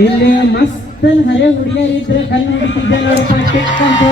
ಇಲ್ಲಿ ಮಸ್ತ್ ಹರೆ ಹುಡುಗಿಯರ್ ಇದ್ರೆ ಕಣ್ಣು ಹುಡುಕಿದ್ದೆ ನೋಡಪ್ಪ ಟಿಕ್ ಅಂತ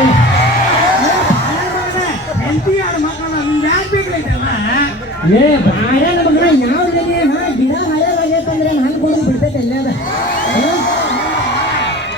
ಏ ಬಾಯ ನಮಗ ಯಾವ ಗಿಡ? ಹಳೆದಾಗೈತಂದ್ರೆ ನಾನು ಕೊಡೋದು ಬಿಡ್ತೈತೆ ಎಲ್ಲ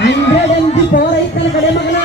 ಹಂಡ್ರೆಡ್ ಎಂ ಜಿ ಪವರ್ ಐತಲ್ಲ ಕಡೆ ಮಗನ.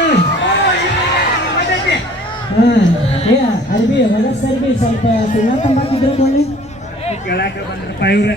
ಹಾ, ಏ, ಅರ್ಬಿ ಹೊಲಸ್ ಅರ್ಬಿ, ಸ್ವಲ್ಪ ತಿನ್ನ ತಂಬಾಕಿದ್ರು ಕೇಳಾಕ ಬಂದ್ರಪ್ಪ ಇವ್ರೆ.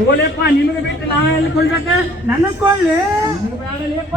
ತಗೋಲೆಪ್ಪ ನಿಮಗೆ ಬಿಟ್ಟು ನಾ ಎಲ್ಲಿ ಕೊಡ್ಬೇಕ? ನನಗ್ ಕೊಳ್ಳಿ ಬೇಡಲೇಪ್ಪ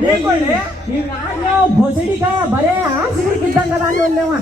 ನೀ ಕೊಳ್ಳಿ ಈಗ ನಾವು ಭೊಸಡಿಗ ಬರೇ ಆಸಿಗಿರ್ಕಿದ್ದಂಗ ನಾನು ಒಳ್ಳೆವ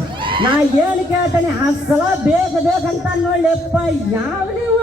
ನಾ ಏನು ಕೇಳ್ತಾನೆ ಆ ಸಲ ಬೇಗ ಬೇಕಂತ ನೋಡ್ಲೆಪ್ಪ ಯಾವ ನೀವು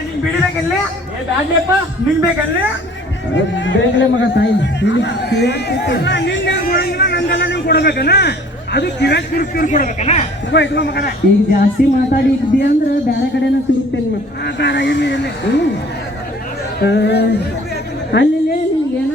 ನಿಂಗ್ ಬಿಡ್ಬೇಕಲ್ಲಿ? ಏ ಬ್ಯಾಡ್ಲೇಪ್ಪ ನಿಂಗ್ ಬೇಕಲ್ಲಿ? ಬೇಗಲೇ ಮಗ ತಾಯಿ ಎಲ್ಲ ಕೊಡ್ಬೇಕನ? ಅದು ಕಿವ್ಯಾಗ ತಿರುಗಿ ತಿರುಗಿ ಕೊಡ್ಬೇಕನ? ಇಟ್ಕೋ ಇಟ್ಕೋ ಮಗನ ಈಗ ಜಾಸ್ತಿ ಮಾತಾಡಿದ್ದಿ ಅಂದ್ರೆ ಬೇರೆ ಕಡೆನ ತಿರುಗ್ತೇನೆ ಮತ್ತೆ ಆ ದಾರ ಇರ್ಲಿ ಇರ್ಲಿ. ಅಲ್ಲಿ ನಿನ್ಗೇನ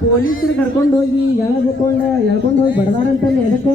ಪೊಲೀಸರು ಕರ್ಕೊಂಡು ಹೋಗಿ ಎಳ್ಕೊಂಡು ಎಳ್ಕೊಂಡು ಹೋಗಿ ಬಡದಾರಂತ ಎದಕ್ಕೆ?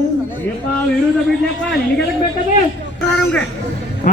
ಏಪ್ಪ ವಿರೋಧ ಬಿಡ್ಲಪ್ಪ ನಿನಗೆದಕ್ ಬೇಕದು? ನಮ್ಗೆ.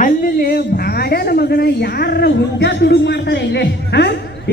ಅಲ್ಲಿ ಭಾಡ್ಯದ ಮಗನ ಯಾರ ಹುಡ್ಗ ತುಡುಗ್ ಮಾಡ್ತಾರೆ ಇಲ್ಲಿ? ಹಾ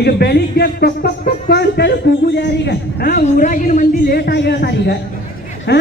ಈಗ ಬೆಳಿಗ್ಗೆ ಕೊಕ್ಕ ಕೊಕ್ಕ ಅಂತೇಳಿ ಕೂಗುದ್ಯಾರೀಗ? ಹಾ ಊರಾಗಿನ ಮಂದಿ ಲೇಟ್ ಆಗಿ ಹೇಳ್ತಾರೆ ಈಗ ಹಾ?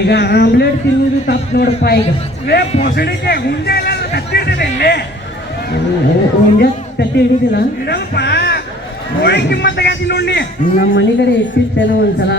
ಈಗ ಆಮ್ಲೆಟ್ ತಿನ್ನೋದು ತಪ್ಪು ನೋಡಪ್ಪ ಈಗ. ಹುಂಜೆ ಎಲ್ಲ ಹಿಡಿದಿಲ್ಲ. ಇಡಲ್ಪ ಕೋಳಿ ಕಿಮ್ಮತ್ ತೆಗ್ಯಾತಿ ನೋಡಿ ನಮ್ಮ ಮನೆ ಕಡೆ ಇಟ್ಟಿರ್ತೇನೋ ಒಂದ್ಸಲ.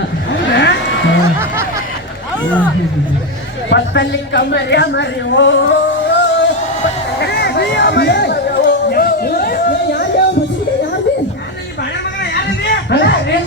ಸಲ ಪತ್ತಲ್ಲಿ ಕಮರ್ಯ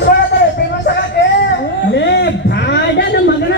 ಯಾರ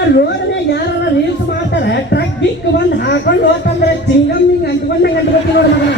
ರೀಲ್ಸ್ ಮಾಡ್ತಾರೆ ಟ್ರಕ್ ಬಿಕ್ ಬಂದ್ ಹಾಕೊಂಡು ಹೋತಂದ್ರೆ ಚಿಂಗಮ್ ಹಿಂಗ್ ಅಂಟ್ಕೊಂಡಂಗ ಅಂಟ್ಕೊತಿ ನೋಡ್ ಮಗನ.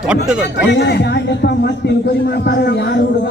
ಮತ್ತೆ ಮಾಡ್ತಾರ? ಯಾರು ಹುಡುಗ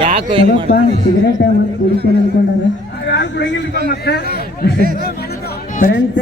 ಯಾಕೆ ಏನಪ್ಪ ಸಿಗರೇಟ್ ಮತ್ತೆ ಕುಡಿತೇನೆ ಅನ್ಕೊಂಡಾರ ಫ್ರೆಂಡ್ಸ್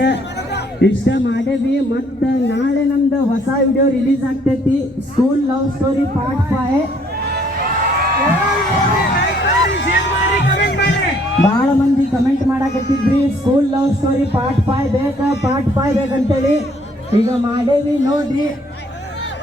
ಇಷ್ಟ ಮಾಡೇವಿ ಮತ್ತು ನಾಳೆ ನಮ್ದು ಹೊಸ ವಿಡಿಯೋ ರಿಲೀಸ್ ಆಗ್ತೈತಿ. School love story part five comment ಮಾಡಾಕತ್ತಿದ್ರಿ. School love story part five ಬೇಕಾ? ಪಾರ್ಟ್ ಫೈವ್ ಬೇಕಂತೇಳಿ. ಈಗ ಮಾಡೇವಿ ನೋಡ್ರಿ.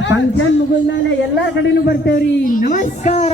ಫಂಕ್ಷನ್ ಮುಗಿದ್ಮೇಲೆ ಎಲ್ಲಾ ಕಡೆನೂ ಬರ್ತೇವ್ರಿ. ನಮಸ್ಕಾರ.